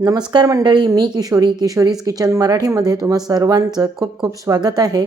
नमस्कार मंडळी मी किशोरी किशोरीज किचन मराठीमध्ये तुम्हा सर्वांचं खूप खूप स्वागत आहे.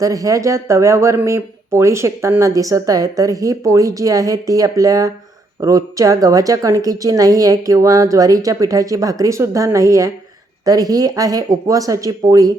तर ह्या ज्या तव्यावर मी पोळी शेकताना दिसत आहे तर ही पोळी जी आहे ती आपल्या रोजच्या गव्हाच्या कणकीची नाही आहे किंवा ज्वारीच्या पिठाची भाकरीसुद्धा नाही आहे. तर ही आहे उपवासाची पोळी.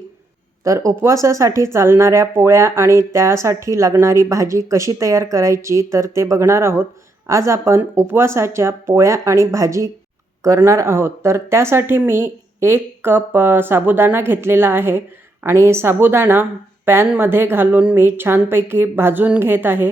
तर उपवासासाठी चालणाऱ्या पोळ्या आणि त्यासाठी लागणारी भाजी कशी तयार करायची तर ते बघणार आहोत. आज आपण उपवासाच्या पोळ्या आणि भाजी करणार आहोत. तर त्यासाठी मी एक कप साबुदाणा घेतलेला आहे आणि साबुदाणा पॅनमध्ये घालून मी छानपैकी भाजून घेत आहे.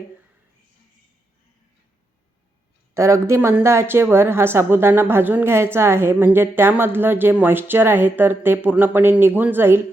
तर अगदी मंद आचेवर हा साबुदाणा भाजून घ्यायचा आहे. म्हणजे त्यामधलं जे मॉइश्चर आहे तर ते पूर्णपणे निघून जाईल.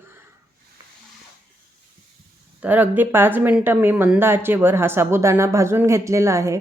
तर अगदी पाच मिनटं मी मंद आचेवर हा साबुदाणा भाजून घेतलेला आहे.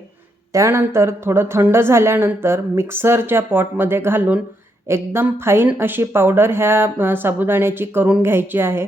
त्यानंतर थोडं थंड झाल्यानंतर मिक्सरच्या पॉटमध्ये घालून एकदम फाईन अशी पावडर ह्या साबुदाण्याची करून घ्यायची आहे.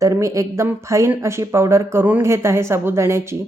तर मी एकदम फाईन अशी पावडर करून घेत आहे साबुदाण्याची.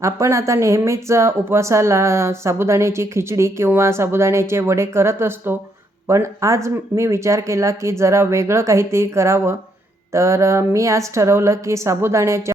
आपण आता नेहमीच उपवासाला साबुदाण्याची खिचडी किंवा साबुदाण्याचे वडे करत असतो. पण आज मी विचार केला की जरा वेगळं काहीतरी करावं. तर मी आज ठरवलं की साबुदाण्याच्या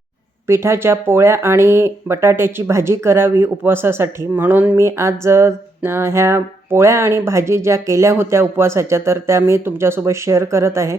पिठाच्या पोळ्या आणि बटाट्याची भाजी करावी उपवासासाठी. म्हणून मी आज ह्या पोळ्या आणि भाजी ज्या केल्या होत्या उपवासाच्या तर त्या मी तुमच्यासोबत शेअर करत आहे.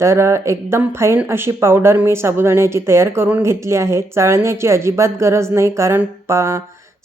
तर एकदम फाईन अशी पावडर मी साबुदाण्याची तयार करून घेतली आहे. चाळण्याची अजिबात गरज नाही कारण पा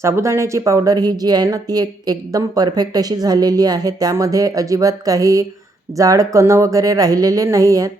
साबुदाण्याची पावडर ही जी आहे ना ती एक एकदम परफेक्ट अशी झालेली आहे. त्यामध्ये अजिबात काही जाड कणं वगैरे राहिलेले नाही आहेत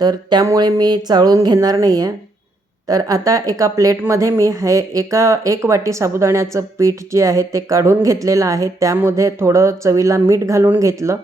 तर त्यामुळे मी चाळून घेणार नाही आहे तर आता एका प्लेटमध्ये मी हे एका एक वाटी साबुदाण्याचं पीठ जे आहे ते काढून घेतलेलं आहे. त्यामध्ये थोडं चवीला मीठ घालून घेतलं.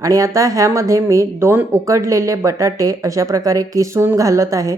आणि आता ह्यामध्ये मी दोन उकडलेले बटाटे अशा प्रकारे किसून घालत आहे.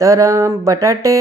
तर बटाटे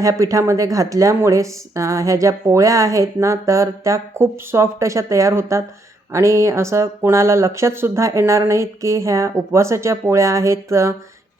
ह्या पिठामध्ये घातल्यामुळे ह्या ज्या पोळ्या आहेत ना तर त्या खूप सॉफ्ट अशा तयार होतात. आणि असं कुणाला लक्षातसुद्धा येणार नाहीत की ह्या उपवासाच्या पोळ्या आहेत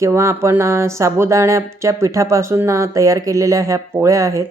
किंवा आपण साबुदाण्याच्या पिठापासून तयार केलेल्या ह्या पोळ्या आहेत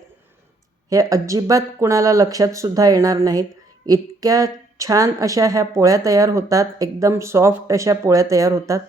हे अजिबात कुणाला लक्षातसुद्धा येणार नाहीत. इतक्या छान अशा ह्या पोळ्या तयार होतात एकदम सॉफ्ट अशा पोळ्या तयार होतात.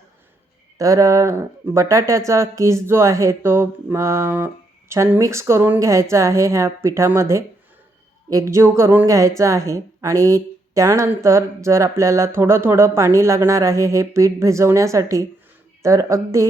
तर बटाट्याचा किस जो आहे तो छान मिक्स करून घ्यायचा आहे ह्या पिठामध्ये. एकजीव करून घ्यायचा आहे आणि त्यानंतर जर आपल्याला थोडं थोडं पाणी लागणार आहे हे पीठ भिजवण्यासाठी तर अगदी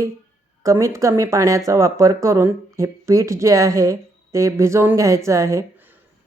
कमीत कमी पाण्याचा वापर करून हे पीठ जे आहे ते भिजवून घ्यायचं आहे.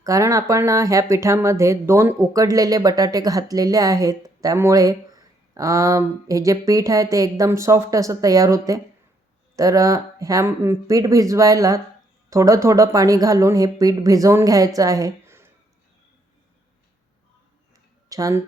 कारण आपण ह्या पिठामध्ये दोन उकडलेले बटाटे घातलेले आहेत. त्यामुळे हे जे पीठ आहे ते एकदम सॉफ्ट असं तयार होते. तर ह्या पीठ भिजवायला थोडं थोडं पाणी घालून हे पीठ भिजवून घ्यायचं आहे. छान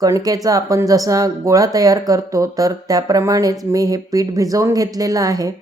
कणकेचा आपण जसा गोळा तयार करतो तर त्याप्रमाणेच मी हे पीठ भिजवून घेतलेलं आहे.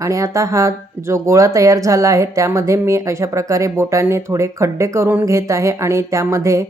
आणि आता हा जो गोळा तयार झाला आहे त्यामध्ये मी अशा प्रकारे बोटाने थोडे खड्डे करून घेत आहे आणि त्यामध्ये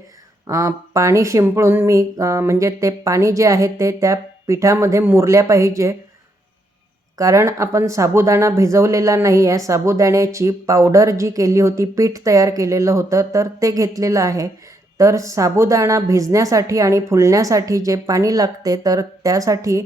पाणी शिंपडून मी म्हणजे ते पाणी जे आहे ते त्या पिठामध्ये मुरल्या पाहिजे. कारण आपण साबुदाणा भिजवलेला नाही आहे साबुदाण्याची पावडर जी केली होती पीठ तयार केलेलं होतं तर ते घेतलेलं आहे. तर साबुदाणा भिजण्यासाठी आणि फुलण्यासाठी जे पाणी लागते तर त्यासाठी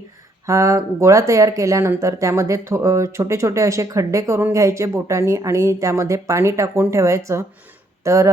हा गोळा तयार केल्यानंतर त्यामध्ये थो छोटे छोटे असे खड्डे करून घ्यायचे बोटानी आणि त्यामध्ये पाणी टाकून ठेवायचं. तर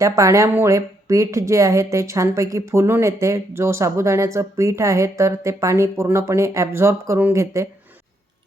त्या पाण्यामुळे पीठ जे आहे ते छानपैकी फुलून येते. जो साबुदाण्याचं पीठ आहे तर ते पाणी पूर्णपणे ॲब्झॉर्ब करून घेते.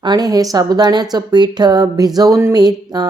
आणि हे साबुदाण्याचं पीठ भिजवून मी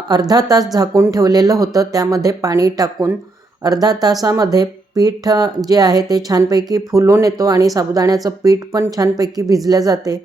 अर्धा तास झाकून ठेवलेलं होतं. त्यामध्ये पाणी टाकून अर्धा तासामध्ये पीठ जे आहे ते छानपैकी फुलून येतो आणि साबुदाण्याचं पीठ पण छानपैकी भिजलं जाते.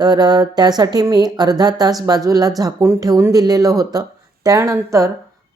तर त्यासाठी मी अर्धा तास बाजूला झाकून ठेवून दिलेलं होतं. त्यानंतर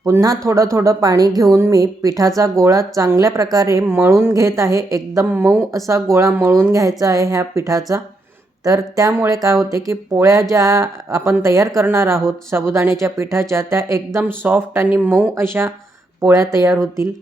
पुन्हा थोडं थोडं पाणी घेऊन मी पिठाचा गोळा चांगल्या प्रकारे मळून घेत आहे. एकदम मऊ असा गोळा मळून घ्यायचा आहे ह्या पिठाचा. तर त्यामुळे काय होते की पोळ्या ज्या आपण तयार करणार आहोत साबुदाण्याच्या पिठाच्या त्या एकदम सॉफ्ट आणि मऊ अशा पोळ्या तयार होतील.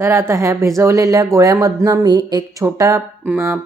तर आता ह्या भिजवलेल्या गोळ्यामधनं मी एक छोटा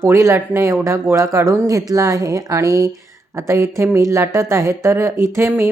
पोळी लाटण्या एवढा गोळा काढून घेतला आहे आणि आता इथे मी लाटत आहे. तर इथे मी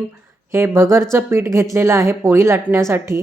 हे भगरचं पीठ घेतलेलं आहे पोळी लाटण्यासाठी.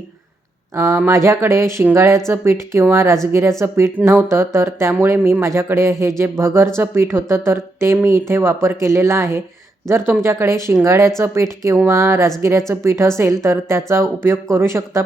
माझ्याकडे शिंगाळ्याचं पीठ किंवा राजगिऱ्याचं पीठ नव्हतं तर त्यामुळे मी माझ्याकडे हे जे भगरचं पीठ होतं तर ते मी इथे वापर केलेला आहे. जर तुमच्याकडे शिंगाड्याचं पीठ किंवा राजगिऱ्याचं पीठ असेल तर त्याचा उपयोग करू शकता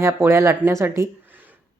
ह्या पोळ्या लाटण्यासाठी.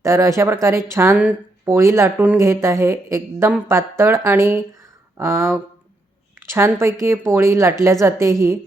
तर अशा प्रकारे छान पोळी लाटून घेत आहे. एकदम पातळ आणि छानपैकी पोळी लाटल्या जाते ही.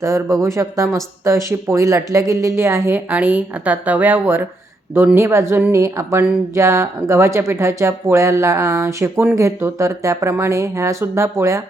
तर बघू शकता मस्त अशी पोळी लाटल्या गेलेली आहे आणि आता तव्यावर दोन्ही बाजूंनी आपण ज्या गव्हाच्या पिठाच्या पोळ्या ला शेकून घेतो तर त्याप्रमाणे ह्यासुद्धा पोळ्या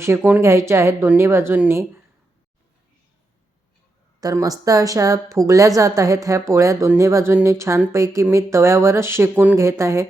शेकून घ्यायच्या आहेत दोन्ही बाजूंनी. तर मस्त अशा फुगल्या जात आहेत ह्या पोळ्या. दोन्ही बाजूंनी छानपैकी मी तव्यावरच शेकून घेत आहे.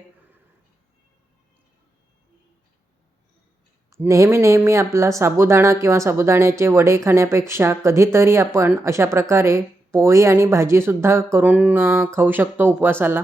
नेहमी नेहमी आपला साबुदाणा किंवा साबुदाण्याचे वडे खाण्यापेक्षा कधीतरी आपण अशा प्रकारे पोळी आणि भाजीसुद्धा करून खाऊ शकतो उपवासाला.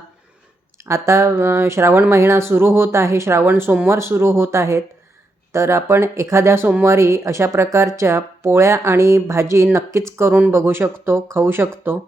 आता श्रावण महिना सुरू होत आहे. श्रावण सोमवार सुरू होत आहेत. तर आपण एखाद्या सोमवारी अशा प्रकारच्या पोळ्या आणि भाजी नक्कीच करून बघू शकतो खाऊ शकतो.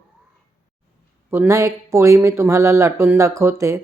पुन्हा एक पोळी मी तुम्हाला लाटून दाखवते.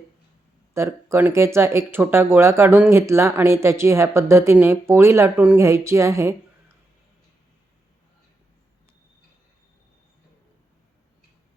तर कणकेचा एक छोटा गोळा काढून घेतला आणि त्याची ह्या पद्धतीने पोळी लाटून घ्यायची आहे.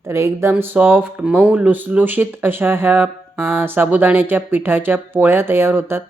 तर एकदम सॉफ्ट मऊ लुसलुशीत अशा ह्या साबुदाण्याच्या पिठाच्या पोळ्या तयार होतात.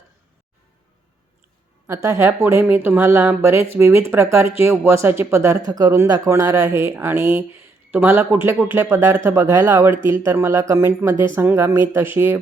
आता ह्यापुढे मी तुम्हाला बरेच विविध प्रकारचे उपवासाचे पदार्थ करून दाखवणार आहे आणि तुम्हाला कुठले कुठले पदार्थ बघायला आवडतील तर मला कमेंटमध्ये सांगा. मी तशी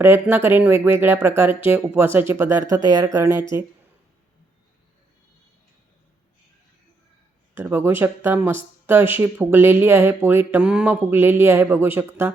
प्रयत्न करेन वेगवेगळ्या प्रकारचे उपवासाचे पदार्थ तयार करण्याचे. तर बघू शकता मस्त अशी फुगलेली आहे पोळी टम्म फुगलेली आहे बघू शकता.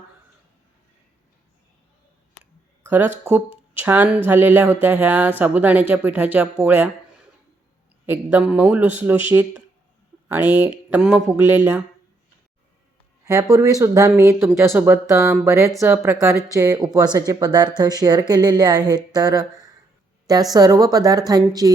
खरंच खूप छान झालेल्या होत्या ह्या साबुदाण्याच्या पिठाच्या पोळ्या. एकदम मऊ लुसलुशीत आणि टम्म फुगलेल्या. ह्यापूर्वीसुद्धा मी तुमच्यासोबत बरेच प्रकारचे उपवासाचे पदार्थ शेअर केलेले आहेत. तर त्या सर्व पदार्थांची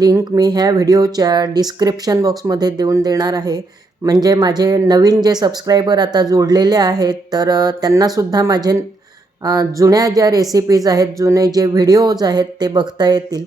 लिंक मी ह्या व्हिडिओच्या डिस्क्रिप्शन बॉक्समध्ये देऊन देणार आहे. म्हणजे माझे नवीन जे सबस्क्रायबर आता जोडलेले आहेत तर त्यांनासुद्धा माझे जुन्या ज्या रेसिपीज आहेत जुने जे व्हिडिओज आहेत ते बघता येतील.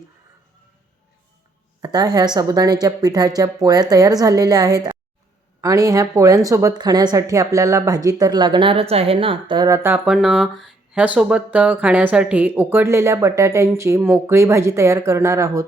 आता ह्या साबुदाण्याच्या पिठाच्या पोळ्या तयार झालेल्या आहेत. आणि ह्या पोळ्यांसोबत खाण्यासाठी आपल्याला भाजी तर लागणारच आहे ना? तर आता आपण ह्यासोबत खाण्यासाठी उकडलेल्या बटाट्यांची मोकळी भाजी तयार करणार आहोत.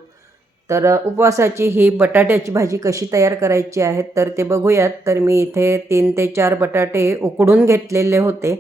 तर उपवासाची ही बटाट्याची भाजी कशी तयार करायची आहे तर ते बघूयात. तर मी इथे तीन ते चार बटाटे उकडून घेतलेले होते.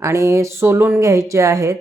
आणि सोलून घ्यायचे आहेत.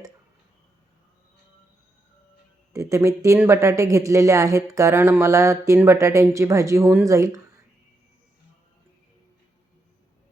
तिथे मी तीन बटाटे घेतलेले आहेत कारण मला तीन बटाट्यांची भाजी होऊन जाईल.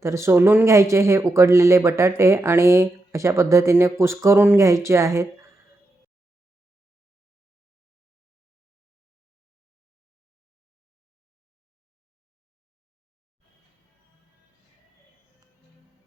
तर सोलून घ्यायचे हे उकडलेले बटाटे आणि अशा पद्धतीने कुस्करून घ्यायचे आहेत.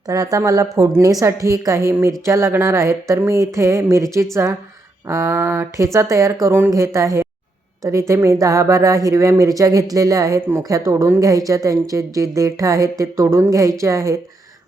तर आता मला फोडणीसाठी काही मिरच्या लागणार आहेत. तर मी इथे मिरचीचा ठेचा तयार करून घेत आहे. तर इथे मी दहा बारा हिरव्या मिरच्या घेतलेल्या आहेत. मुख्या तोडून घ्यायच्या त्यांचे जे देठ आहेत ते तोडून घ्यायचे आहेत.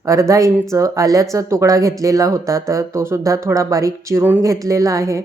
अर्धा इंच आल्याचा तुकडा घेतलेला होता तर तोसुद्धा थोडा बारीक चिरून घेतलेला आहे.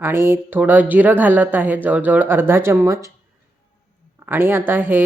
आणि थोडं जिरं घालत आहे जवळजवळ अर्धा चम्मच. आणि आता हे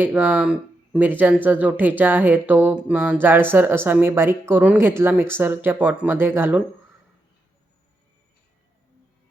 मिरच्यांचा जो ठेचा आहे तो जाळसर जाडसर असा मी बारीक करून घेतला मिक्सरच्या पॉटमध्ये घालून.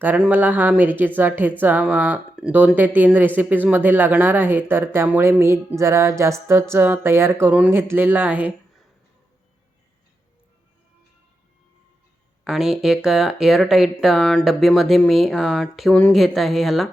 कारण मला हा मिरचीचा ठेचा दोन ते तीन रेसिपीजमध्ये लागणार आहे तर त्यामुळे मी जरा जास्तच तयार करून घेतलेला आहे. आणि एक एअरटाईट डब्बीमध्ये मी ठेवून घेत आहे ह्याला.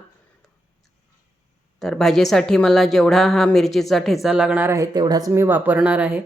तर भाजीसाठी मला जेवढा हा मिरचीचा ठेचा लागणार आहे तेवढाच मी वापरणार आहे.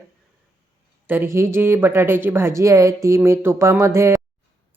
तर ही जी बटाट्याची भाजी आहे ती मी तुपामध्ये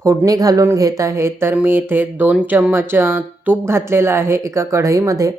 फोडणी घालून घेत आहे. तर मी इथे दोन चम्मच तूप घातलेलं आहे एका कढईमध्ये.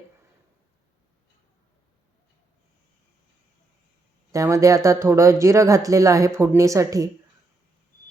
त्यामध्ये आता थोडं जिरं घातलेलं आहे फोडणीसाठी.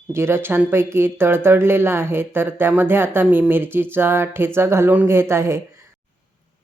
जिरं छानपैकी तळतळलेलं आहे. तर त्यामध्ये आता मी मिरचीचा ठेचा घालून घेत आहे.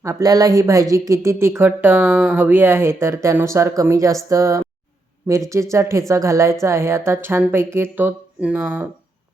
आपल्याला ही भाजी किती तिखट हवी आहे तर त्यानुसार कमी जास्त मिरचीचा ठेचा घालायचा आहे. आता छानपैकी तो न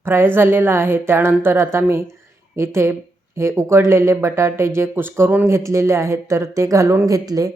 फ्राय झालेला आहे. त्यानंतर आता मी इथे हे उकडलेले बटाटे जे कुस्करून घेतलेले आहेत तर ते घालून घेतले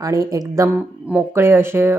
आणि एकदम मोकळे असे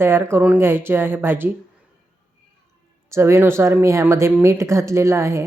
तयार करून घ्यायचे आहे भाजी. चवीनुसार मी ह्यामध्ये मीठ घातलेलं आहे.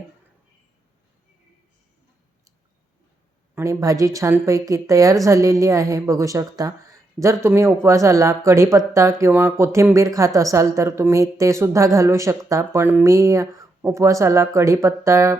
आणि भाजी छानपैकी तयार झालेली आहे बघू शकता. जर तुम्ही उपवासाला कढीपत्ता किंवा कोथिंबीर खात असाल तर तुम्ही ते सुद्धा घालू शकता. पण मी उपवासाला कढीपत्ता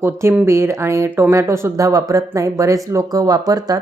कोथिंबीर आणि टोमॅटोसुद्धा वापरत नाही. बरेच लोक वापरतात.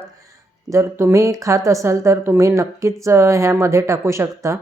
जर तुम्ही खात असाल तर तुम्ही नक्कीच ह्यामध्ये टाकू शकता.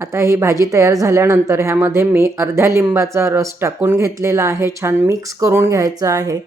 आता ही भाजी तयार झाल्यानंतर ह्यामध्ये मी अर्ध्या लिंबाचा रस टाकून घेतलेला आहे. छान मिक्स करून घ्यायचा आहे.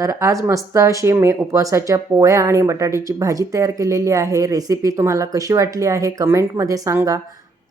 तर आज मस्त अशी मी उपवासाच्या पोळ्या आणि बटाट्याची भाजी तयार केलेली आहे. रेसिपी तुम्हाला कशी वाटली आहे कमेंटमध्ये सांगा.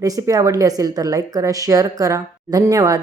रेसिपी आवडली असेल तर लाईक करा शेअर करा. धन्यवाद.